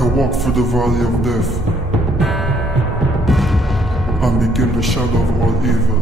I walk through the valley of death and became the shadow of all evil.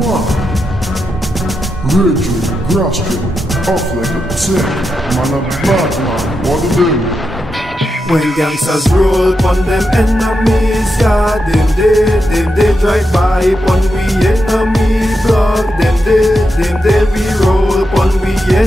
Man, grass strip, off like a tick. Man, a bad man, what do them? When gangsters roll pon them enemies, yeah, them dead, them dead drive by pon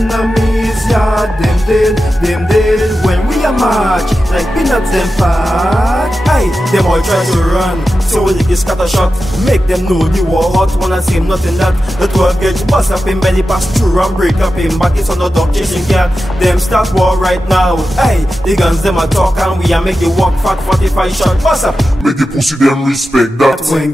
enemies, yeah, them dead, them dead when we a march like peanuts them pack. Hey, them all try to run, so we get scatter shot, make them know the war hot, wanna see nothing that the 12 gauge bust up in belly pass through and break up in back, it's on the dog chasing cat. Them start war right now, hey, the guns them a talk and we a make the walk fat 45 shot bust up. Make the pussy them respect that. When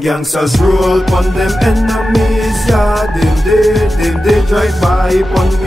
gangsters roll pon them enemies, yeah, them dead, them dead drive by pon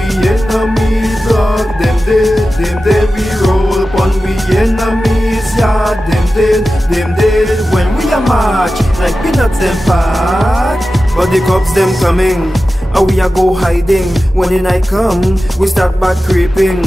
enemies, yeah, them dead, them dead when we a march like peanuts them pack. But the cops them coming, and we a go hiding. When the night come, we start back creeping.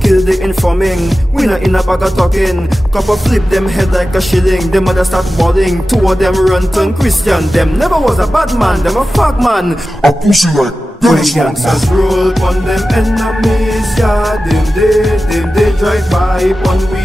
Kill the informing, we not in a bag of talking. Copper flip them head like a shilling. Them mother start bawling. Two of them run turn Christian. Them never was a bad man, them a fuck man. A pussy like When gangsters roll pon them enemies, yeah, them dead, them dead drive by pon we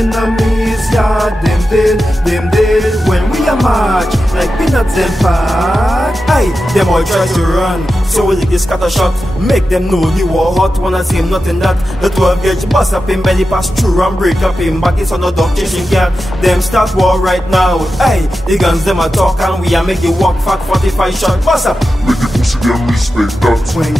enemies, yeah, them dead, them dead when we a march like peanuts them pack. Hey, them all try to run, so we get scatter shot, make them know the war hot, wanna see him nothing that the 12 gauge bust up in belly pass through and break up in back, it's on the dog chasing cat. Them start war right now, hey, the guns them a talk and we a make the walk fat. 45 shot bust up. Make the pussy them respect that. When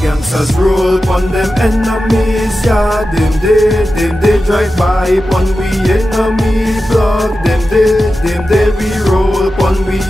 gangsters roll pon them enemies, yeah, them dead, them dead drive by pon we enemy. Block, them dead, them dead we roll pon we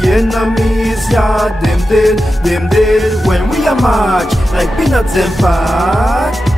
enemies, yeah, them dead, them dead when we a march like peanuts and pack.